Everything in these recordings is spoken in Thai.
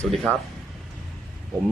สวัสดีครับ ผม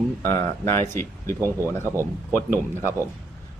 นายสิริพงษ์โหนะครับผมโค้ชหนุ่มนะครับผม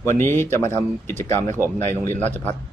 วันนี้จะมาทำกิจกรรมนะครับผมในโรงเรียนราชพัฒน์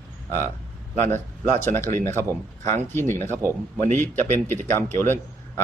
ราชราชนครินนะครับผมครั้งที่หนึ่งนะครับผมวันนี้จะเป็นกิจกรรมเกี่ยวเรื่องอ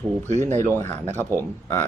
ถูพื้นในโรงอาหารนะครับผม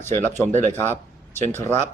เชิญรับชมได้เลยครับ เชิญครับ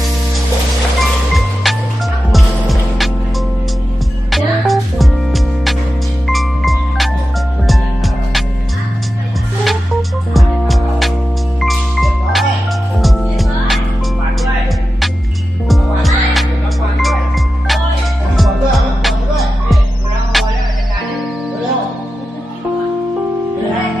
อ่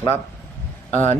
ครับ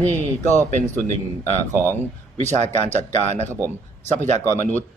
นี่ก็เป็นส่วนหนึ่งอของวิชาการจัดการนะครับผมทรัพยากรมนุษย์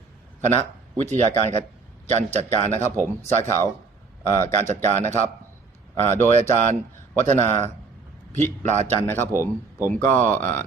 คณะวิทยาการการจัดการนะครับผมสาขาอ่าการจัดการนะครับโดยอาจารย์วัฒนาพิลาจันนะครับผมผมก็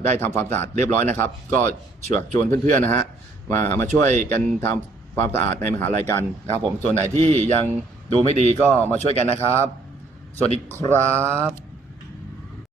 ได้ทำความสะอาดเรียบร้อยนะครับ ก็เชือกชวนเพื่อนๆนะฮะมามาช่วยกันทำความสะอาดในมหาลัยกันนะครับผมส่วนไหนที่ยังดูไม่ดีก็มาช่วยกันนะครับ สวัสดีครับ